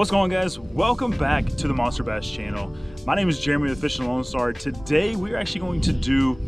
What's going on guys? Welcome back to the Monster Bass channel. My name is Jeremy with Fishing Lone Star. Today we're actually going to do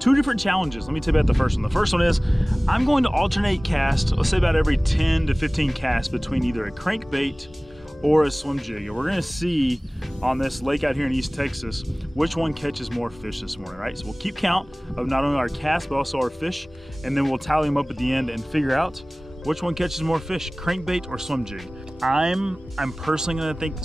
two different challenges. Let me tell you about the first one. The first one is I'm going to alternate cast, let's say about every 10 to 15 casts between either a crankbait or a swim jig. And we're gonna see on this lake out here in East Texas, which one catches more fish this morning, right? So we'll keep count of not only our cast, but also our fish, and then we'll tally them up at the end and figure out which one catches more fish, crankbait or swim jig. I'm I'm personally gonna think the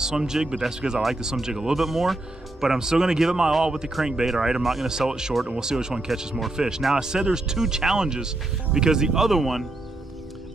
swim jig, but that's because I like the swim jig a little bit more. But I'm still gonna give it my all with the crankbait, all right? I'm not gonna sell it short and we'll see which one catches more fish. Now I said there's two challenges because the other one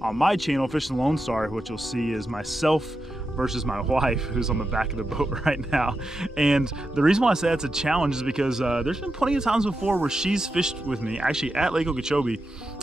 on my channel, Fishing Lone Star, which you'll see is myself versus my wife who's on the back of the boat right now. And the reason why I say it's a challenge is because uh, there's been plenty of times before where she's fished with me, actually at Lake Okeechobee,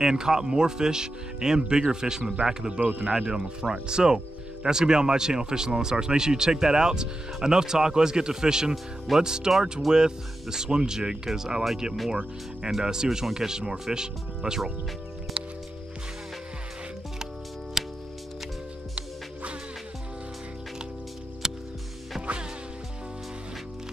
and caught more fish and bigger fish from the back of the boat than I did on the front. So that's gonna be on my channel, Fishing Lone Star. So make sure you check that out. Enough talk, let's get to fishing. Let's start with the swim jig because I like it more and uh, see which one catches more fish. Let's roll.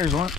There's one.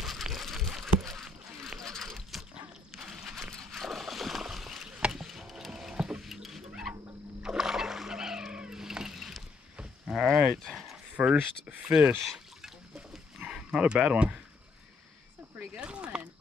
All right, first fish. Not a bad one. That's a pretty good one.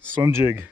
Swim jig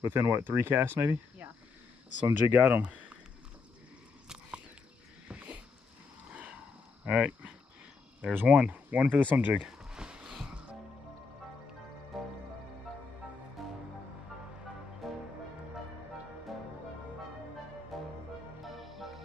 within what, three casts maybe? Yeah. Swim jig got him. All right, there's one. One for the swim jig.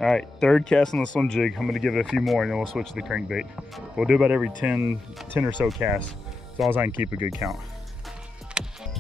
All right, third cast on the swim jig. I'm gonna give it a few more and then we'll switch to the crankbait. We'll do about every 10, 10 or so casts, as long as I can keep a good count.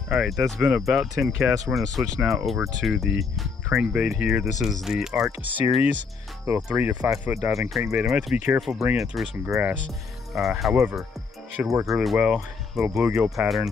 All right, that's been about 10 casts. We're gonna switch now over to the crankbait here. This is the ARC series, little three to five foot diving crankbait. I'm gonna have to be careful bringing it through some grass. Uh, however, should work really well. Little bluegill pattern,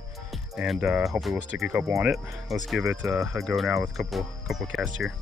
and uh, hopefully we'll stick a couple on it. Let's give it uh, a go now with a couple, couple casts here.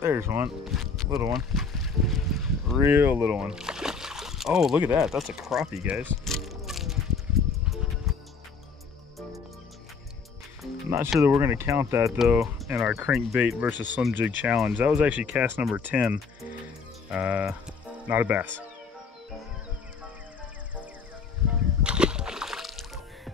There's one, little one, real little one. Oh, look at that, that's a crappie, guys. I'm not sure that we're gonna count that though in our crankbait versus swim jig challenge. That was actually cast number 10. Uh, not a bass.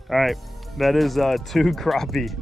All right, that is uh, two crappie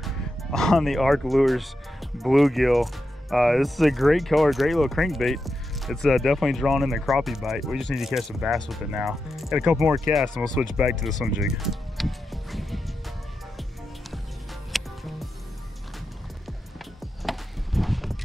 on the Arc Lures bluegill. Uh, this is a great color, great little crankbait. It's uh, definitely drawn in the crappie bite. We just need to catch some bass with it now. Got a couple more casts and we'll switch back to the swim jig.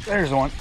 There's one.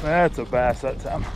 That's a bass that time.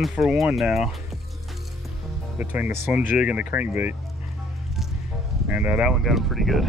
One for one now between the swim jig and the crankbait. And uh, that one got him pretty good.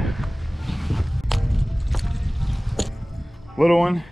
Little one,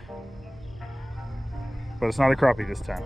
but it's not a crappie this time.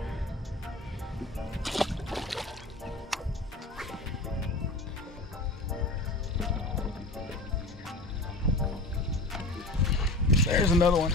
There's another one.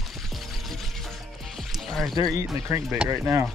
All right, they're eating the crankbait right now.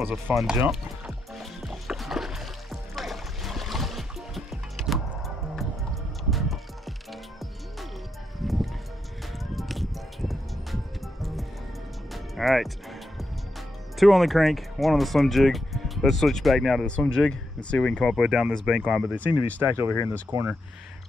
Was a fun jump. All right, two on the crank, one on the swim jig. Let's switch back now to the swim jig and see what we can come up with down this bank line, but they seem to be stacked over here in this corner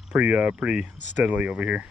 pretty, uh, pretty steadily over here.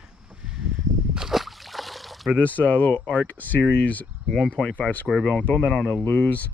For this uh, little ARC Series 1.5 square bill, I'm throwing that on a Lew's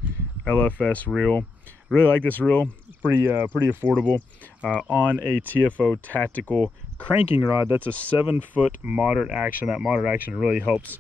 LFS reel. Really like this reel. Pretty uh, pretty affordable uh, on a TFO tactical cranking rod. That's a seven foot moderate action. That moderate action really helps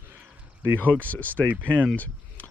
the hooks stay pinned.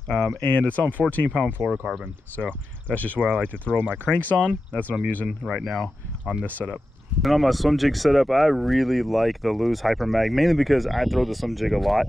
Um, and it's on 14 pound fluorocarbon. So that's just what I like to throw my cranks on. That's what I'm using right now on this setup. And on my swim jig setup, I really like the Lew's Hyper Mag, mainly because I throw the swim jig a lot.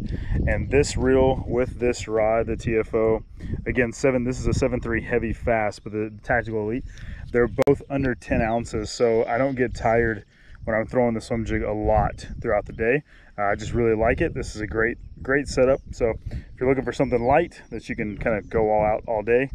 And this reel with this rod, the TFO, again, seven. This is a 7.3 heavy fast, but the Tactical Elite, they're both under 10 ounces, so I don't get tired when I'm throwing the swim jig a lot throughout the day. Uh, I just really like it. This is a great, great setup. So if you're looking for something light that you can kind of go all out all day,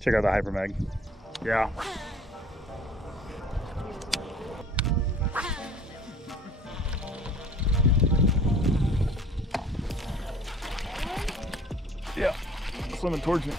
check out the Hyper Mag. Yeah. Yeah, swimming towards me.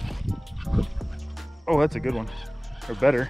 Oh, that's a good one. Or better.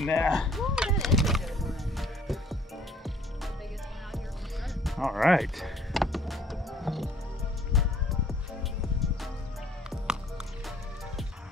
Nah. All right.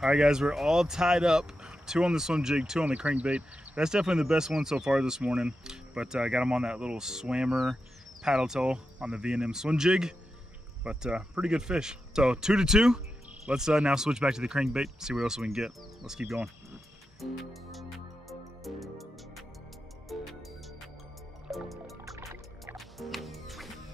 All right, guys, we're all tied up. Two on the swim jig, two on the crankbait. That's definitely the best one so far this morning. But I uh, got them on that little swammer paddle tail on the V&M swim jig. But uh, pretty good fish. So two to two. Let's uh, now switch back to the crankbait, see what else we can get. Let's keep going.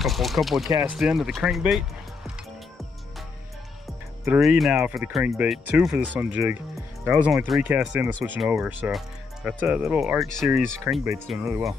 Couple, couple of casts into the crankbait. Three now for the crankbait, two for the swim jig. That was only three casts in to switching over, so that's a little Arc Series crankbait's doing really well.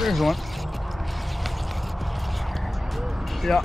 There's one. Yeah.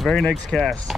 Very next cast.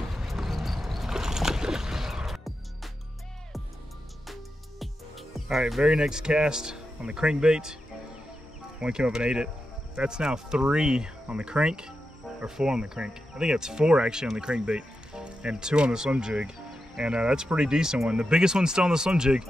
All right, very next cast on the crankbait. One came up and ate it. That's now three on the crank, or four on the crank. I think it's four actually on the crankbait, and two on the swim jig. And uh, that's a pretty decent one. The biggest one's still on the swim jig,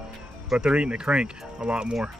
but they're eating the crank a lot more.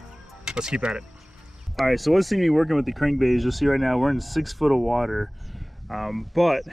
Let's keep at it. All right, so what's seeing me working with the crankbait is you'll see right now we're in six foot of water, um, but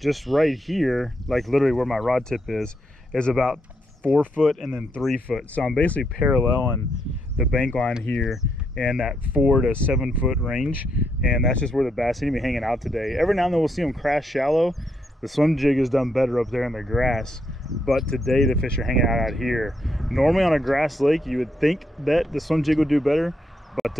just right here, like literally where my rod tip is, is about four foot and then three foot. So I'm basically paralleling the bank line here and that four to seven foot range. And that's just where the bass seem to be hanging out today. Every now and then we'll see them crash shallow. The swim jig is done better up there in the grass. But today the fish are hanging out out here. Normally on a grass lake, you would think that the swim jig would do better, but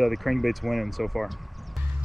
uh, the crankbait's winning so far.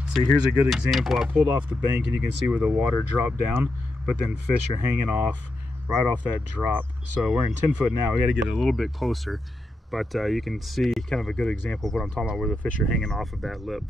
See, here's a good example. I pulled off the bank and you can see where the water dropped down, but then fish are hanging off right off that drop. So we're in 10 foot now. We got to get a little bit closer, but uh, you can see kind of a good example of what I'm talking about, where the fish are hanging off of that lip.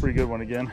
Pretty good one again.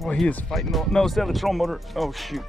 Well, he is fighting. The, no, it's the other troll motor. Oh, shoot.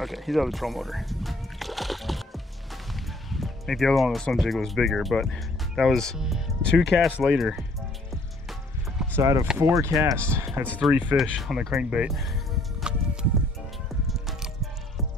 Okay, he's out of the troll motor. I think the other one on the swim jig was bigger, but that was two casts later. So out of four casts, that's three fish on the crankbait.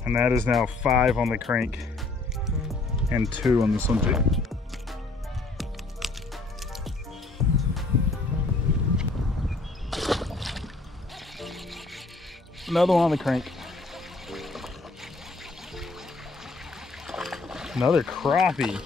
And that is now five on the crank and two on the swim jig. Another one on the crank. Another crappie.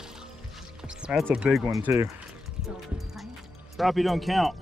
That's a big one too. Crappie don't count.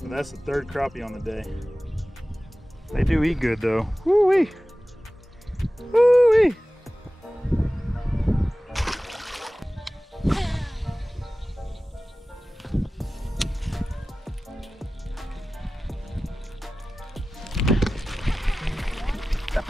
But that's the third crappie on the day. They do eat good though. Woo-wee. Woo-wee.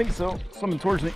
think so. Something towards me.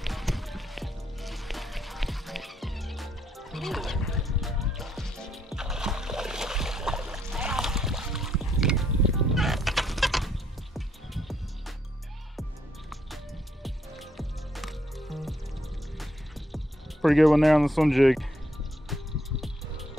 Pretty good one there on the swim jig.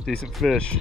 Decent fish.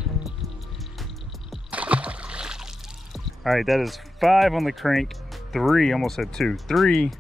All right, that is five on the crank, three, almost had two, three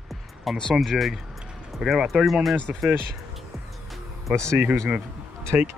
on the swim jig. We got about 30 more minutes to fish. Let's see who's gonna take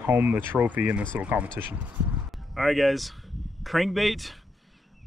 home the trophy in this little competition. All right, guys, crankbait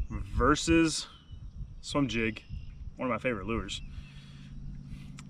versus swim jig, one of my favorite lures.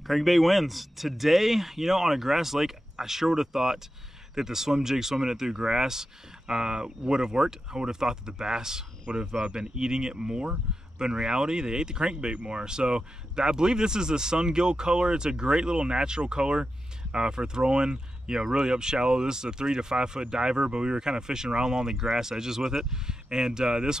Crankbait wins. Today, you know, on a grass lake, I sure would have thought that the swim jig swimming it through grass uh, would have worked. I would have thought that the bass would have uh, been eating it more, but in reality, they ate the crankbait more. So I believe this is the sungill color. It's a great little natural color uh, for throwing, you know, really up shallow. This is a three to five foot diver, but we were kind of fishing around along the grass edges with it. And uh, this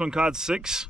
one caught six.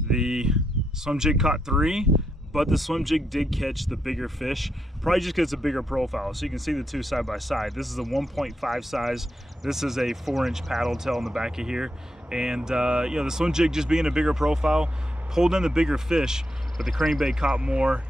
The swim jig caught three but the swim jig did catch the bigger fish, probably just because it's a bigger profile. So you can see the two side by side. This is a 1.5 size. This is a four inch paddle tail in the back of here. And uh, you know, the swim jig just being a bigger profile, pulled in the bigger fish, but the crankbait caught more.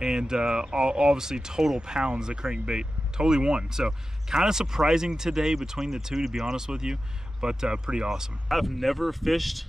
And uh, obviously total pounds the crankbait totally won. So kind of surprising today between the two, to be honest with you, but uh, pretty awesome. I've never fished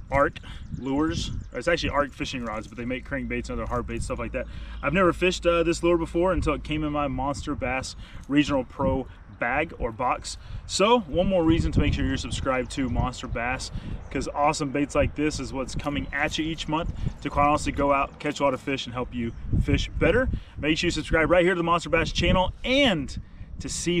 arc lures it's actually arc fishing rods but they make crankbaits and other hard baits stuff like that i've never fished uh, this lure before until it came in my monster bass regional pro bag or box. So one more reason to make sure you're subscribed to monster bass because awesome baits like this is what's coming at you each month to quite honestly go out catch a lot of fish and help you fish better. Make sure you subscribe right here to the monster bass channel and to see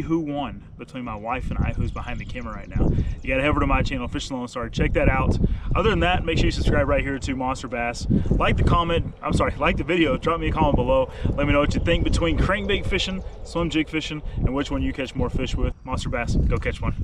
who won between my wife and I, who's behind the camera right now. You gotta head over to my channel, Fishing Lone Star, check that out. Other than that, make sure you subscribe right here to Monster Bass. Like the comment, I'm sorry, like the video, drop me a comment below. Let me know what you think between crankbait fishing, swim jig fishing, and which one you catch more fish with. Monster Bass, go catch one.